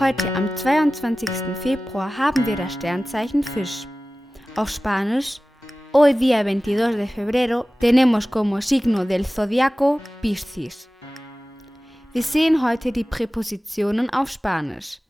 Heute am 22. Februar haben wir das Sternzeichen Fisch. Auf Spanisch, hoy día 22 de febrero, tenemos como signo del zodiaco Piscis. Wir sehen heute die Präpositionen auf Spanisch.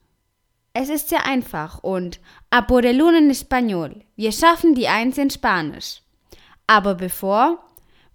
Es ist sehr einfach und a por el uno en español. Wir schaffen die Eins in Spanisch. Aber bevor,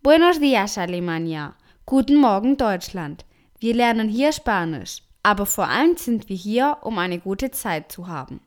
Buenos días Alemania. Guten Morgen Deutschland. Wir lernen hier Spanisch, aber vor allem sind wir hier, um eine gute Zeit zu haben.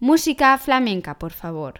Música flamenca, por favor.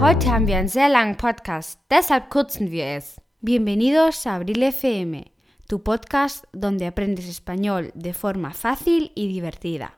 Heute haben wir einen sehr langen Podcast, deshalb kürzen wir es. Bienvenidos a Abril FM, tu podcast donde aprendes español de forma fácil y divertida.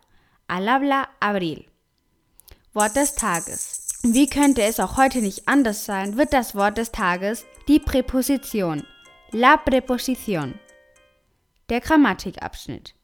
Al habla Abril. Wort des Tages. Wie könnte es auch heute nicht anders sein, wird das Wort des Tages die Präposition. La Präposition. Der Grammatikabschnitt.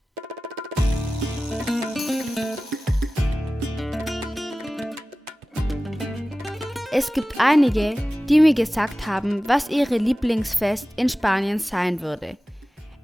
Es gibt einige, die mir gesagt haben, was ihre Lieblingsfest in Spanien sein würde.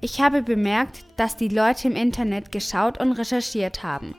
Ich habe bemerkt, dass die Leute im Internet geschaut und recherchiert haben.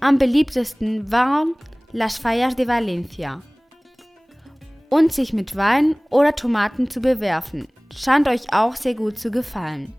Am beliebtesten waren Las Fallas de Valencia. Und sich mit Wein oder Tomaten zu bewerfen, scheint euch auch sehr gut zu gefallen.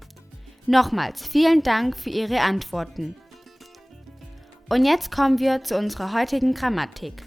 Nochmals vielen Dank für Ihre Antworten. Und jetzt kommen wir zu unserer heutigen Grammatik.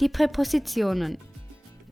Die Präpositionen.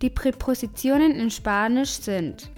Die Präpositionen in Spanisch sind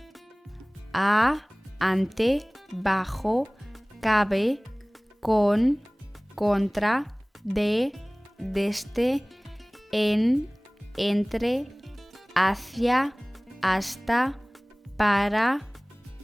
a, ante, bajo, cabe, con, contra, de, desde, en, entre, hacia, hasta, para,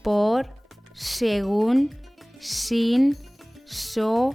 por, según, sin, so,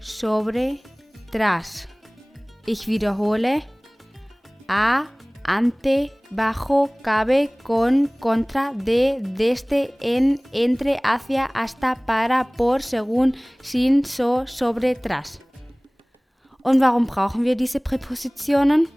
sobre, tras. Ich wiederhole a, ante, bajo, cabe, con, contra, de, desde, en, entre, hacia, hasta, para, por, según, sin, so, sobre, tras. Und warum brauchen wir diese Präpositionen?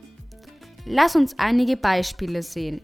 Lass uns einige Beispiele sehen.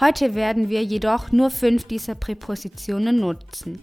Heute werden wir jedoch nur fünf dieser Präpositionen nutzen.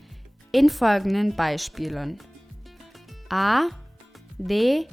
In folgenden Beispielen. A, de,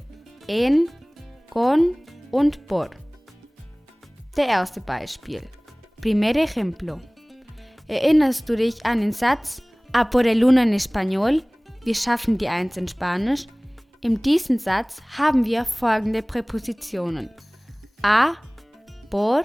en, con und por. Der erste Beispiel. Primer ejemplo. Erinnerst du dich an den Satz A por el uno en español? Wir schaffen die Eins in Spanisch. In diesem Satz haben wir folgende Präpositionen. A, por,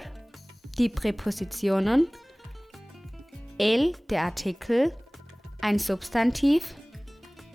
die Präpositionen. El, der Artikel, ein Substantiv.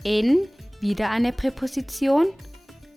En, wieder eine Präposition.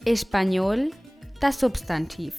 Español, das Substantiv.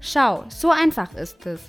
Schau, so einfach ist es.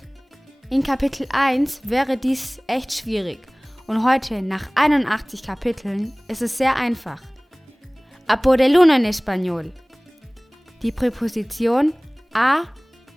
In Kapitel 1 wäre dies echt schwierig und heute, nach 81 Kapiteln, ist es sehr einfach. A por el uno en español. Die Präposition a,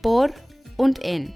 por und en.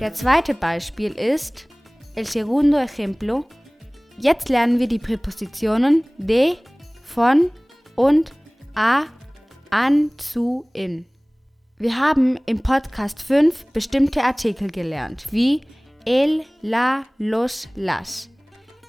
Der zweite Beispiel ist el segundo ejemplo. Jetzt lernen wir die Präpositionen de, von und a, an, zu, in. Wir haben im Podcast 5 bestimmte Artikel gelernt, wie el, la, los, las.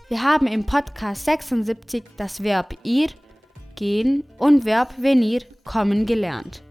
Wir haben im Podcast 76 das Verb ir, gehen und Verb venir, kommen gelernt.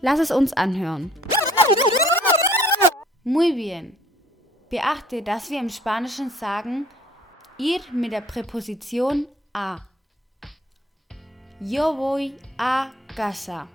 Lass es uns anhören. Muy bien. Beachte, dass wir im Spanischen sagen ir mit der Präposition a. Yo voy a casa.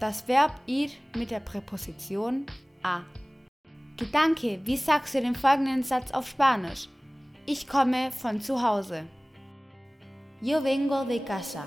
Das Verb ir mit der Präposition a. Gedanke, wie sagst du den folgenden Satz auf Spanisch? Ich komme von zu Hause. Yo vengo de casa.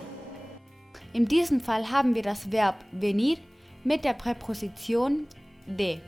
In diesem Fall haben wir das Verb venir mit der Präposition de.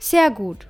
Sehr gut.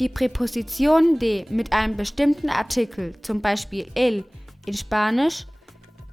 Die Präposition de mit einem bestimmten Artikel, zum Beispiel el in Spanisch,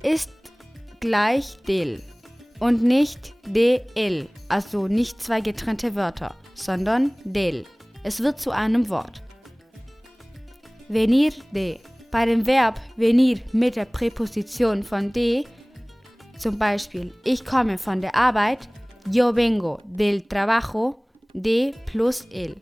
ist gleich del und nicht de el, also nicht zwei getrennte Wörter, sondern del. Es wird zu einem Wort. Venir de Bei dem Verb venir mit der Präposition von de, zum Beispiel ich komme von der Arbeit, yo vengo del trabajo, de plus el.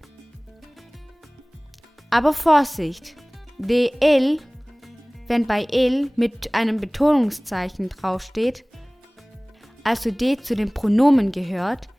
Aber Vorsicht, de el, wenn bei el mit einem Betonungszeichen draufsteht, also de zu den Pronomen gehört,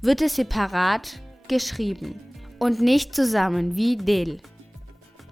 wird es separat geschrieben und nicht zusammen wie del.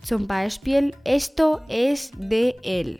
Zum Beispiel esto es de él.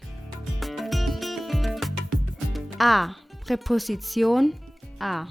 A. Präposition a.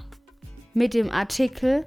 Mit dem Artikel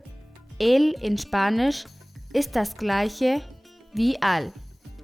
el in Spanisch ist das gleiche wie al.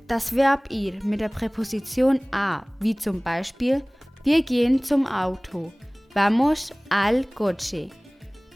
Das Verb ir mit der Präposition a, wie zum Beispiel wir gehen zum Auto. Vamos al coche.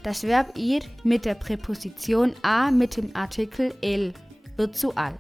Das Verb ir mit der Präposition a mit dem Artikel el wird zu al.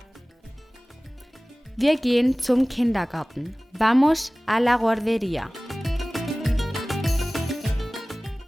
Wir gehen zum Kindergarten. Vamos a la guardería.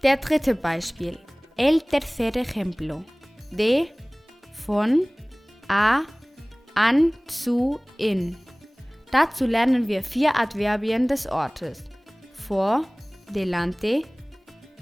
Der dritte Beispiel. El tercer ejemplo. De, von, a, an, zu, in. Dazu lernen wir vier Adverbien des Ortes. Vor, delante,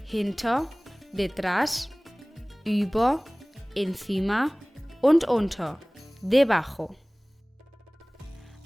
hinter, detrás, über, encima und unter, debajo.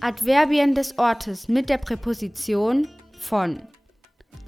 Adverbien des Ortes mit der Präposition von.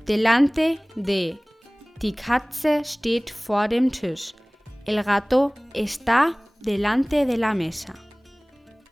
Delante de. Die Katze steht vor dem Tisch. El gato está delante de la mesa.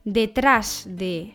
Detrás de.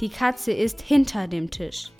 Die Katze ist hinter dem Tisch.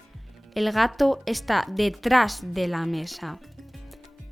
El gato está detrás de la mesa.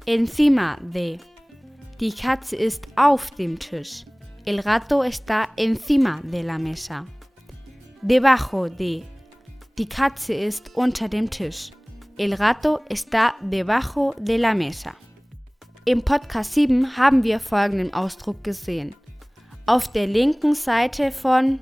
Encima de. Die Katze ist auf dem Tisch. El gato está encima de la mesa. Debajo de. Die Katze ist unter dem Tisch. El gato está debajo de la mesa. Im Podcast 7 haben wir folgenden Ausdruck gesehen. Auf der linken Seite von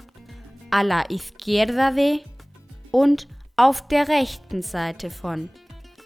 a la izquierda de und auf der rechten Seite von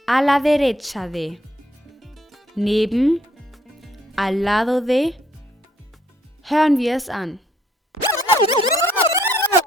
a la derecha de. Neben al lado de hören wir es an.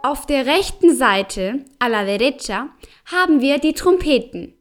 Auf der rechten Seite, a la derecha, haben wir die Trompeten.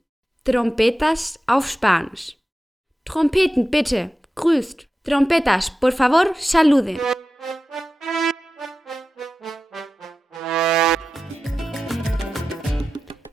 Trompetas auf Spanisch. Trompeten bitte, grüßt. Trompetas, por favor, salude.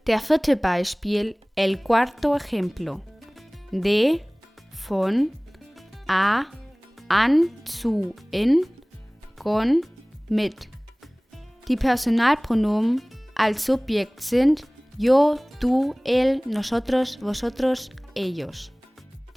Der vierte Beispiel, el cuarto ejemplo. De, von, a, an, zu, in, con, mit. Die Personalpronomen als Subjekt sind yo, du, él, nosotros, vosotros, ellos.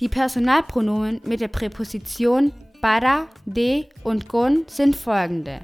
Die Personalpronomen mit der Präposition para, de und con sind folgende.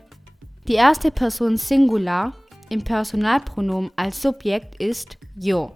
Die erste Person Singular im Personalpronomen als Subjekt ist yo.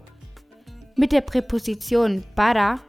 Mit der Präposition para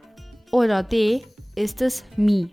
oder de ist es mi.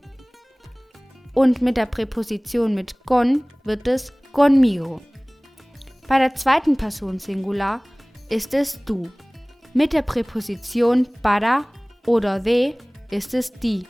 Und mit der Präposition mit con wird es conmigo. Bei der zweiten Person Singular ist es du. Mit der Präposition para oder de ist es di.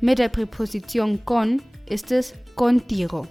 Mit der Präposition con ist es contigo.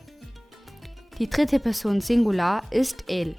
Die dritte Person Singular ist el.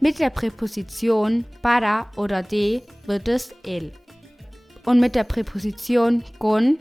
Mit der Präposition para oder de wird es el. Und mit der Präposition con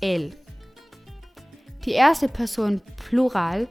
el. Die erste Person Plural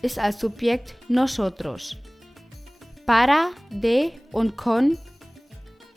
ist als Subjekt nosotros. Para, de und con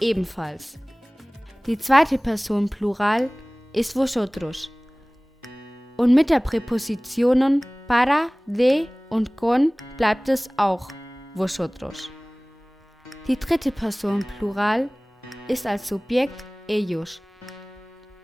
ebenfalls. Die zweite Person Plural ist vosotros. Und mit der Präpositionen para, de und con bleibt es auch vosotros. Die dritte Person Plural ist als Subjekt ellos.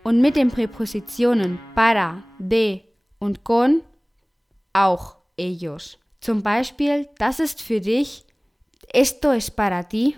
Und mit den Präpositionen para, de und con auch ellos. Zum Beispiel, das ist für dich, esto es para ti.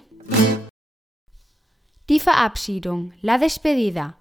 Die Verabschiedung, la despedida.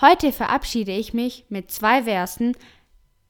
Heute verabschiede ich mich mit zwei Versen,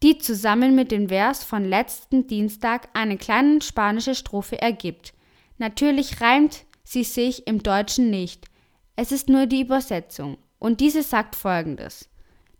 die zusammen mit dem Vers von letzten Dienstag eine kleine spanische Strophe ergibt. Natürlich reimt sie sich im Deutschen nicht. Es ist nur die Übersetzung. Und diese sagt folgendes.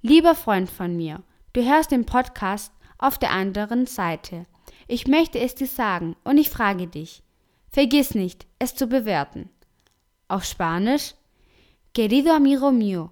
Lieber Freund von mir, du hörst den Podcast auf der anderen Seite. Ich möchte es dir sagen und ich frage dich, Vergiss nicht, es zu bewerten. Auf Spanisch, querido amigo mío,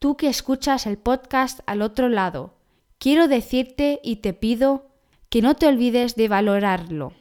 tú que escuchas el podcast al otro lado, quiero decirte y te pido que no te olvides de valorarlo.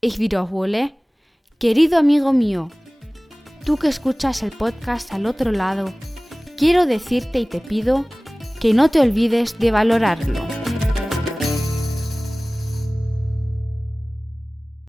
Ich wiederhole, querido amigo mío, tú que escuchas el podcast al otro lado, quiero decirte y te pido que no te olvides de valorarlo.